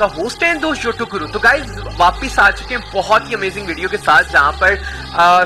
आपका होस्ट है दोस्त जो टुकरू तो गाइज़ वापिस आ चुके हैं बहुत ही अमेजिंग वीडियो के साथ जहाँ पर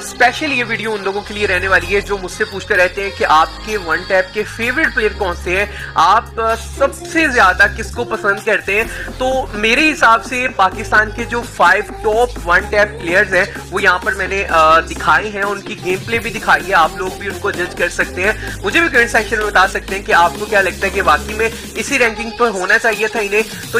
स्पेशल ये वीडियो उन लोगों के लिए रहने वाली है जो मुझसे पूछते रहते हैं कि आपके वन टैप के फेवरेट प्लेयर कौन से हैं? आप आ, सबसे ज़्यादा किसको पसंद करते हैं? तो मेरे हिसाब से पाकिस्तान के जो five top one tap players हैं वो यहाँ पर मैंने आ, दिखाए हैं। उनकी गेम प्ले भी दिखाई है आप लोग भी उनको जज कर सकते हैं। मुझे भी कमेंट सेक्शन में बता सकते हैं कि आपको क्या लगता है कि वाकई में इसी रैंकिंग पर होना चाहिए था इन्हें? तो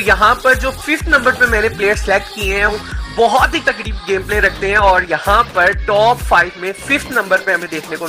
यहाँ पर जो फिफ्थ नंबर पर मैंने प्लेयर सेलेक्ट किए हैं बहुत ही तकड़ी गेम प्ले रखते हैं और यहाँ पर टॉप फाइव में फिफ्थ नंबर पे हमें देखने को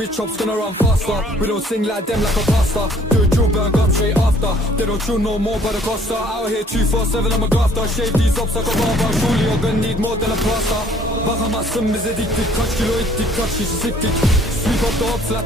Bakamazsın bize diktik Kaç kilo ittik kaç kişi siktik Sweep up the ops la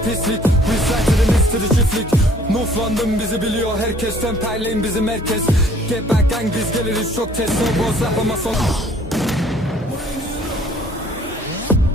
Nuflandım bizi biliyor herkes Temperleyin bizim herkes Get back gang biz geliriz çok tez No boss yapamaz son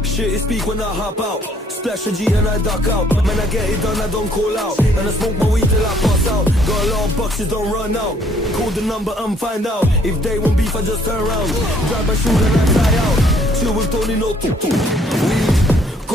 Shit is speak when I hop out. Splash a G and I duck out. Man, I get it done, I don't call out. And I smoke my weed till I pass out. Got a lot of boxes, don't run out. Call the number and find out. If they want beef, I just turn around. Grab a shoe and I fly out. Chill with Tony, no tuk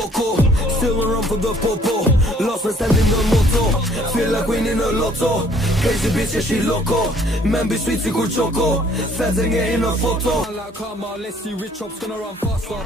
coco, still on run for the popo. Lost and standing the motto. Feel like winning a lotto. Crazy bitch, yeah, she loco. Man, be sweet, cool choco. Feds ain't getting a photo. Like karma, let's see rich ops gonna run faster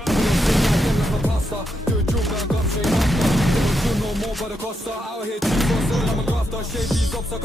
like a pasta Do a drill bang, gun straight after don't do no more but a costa Out here 247, I'm a grafter Shave these ops like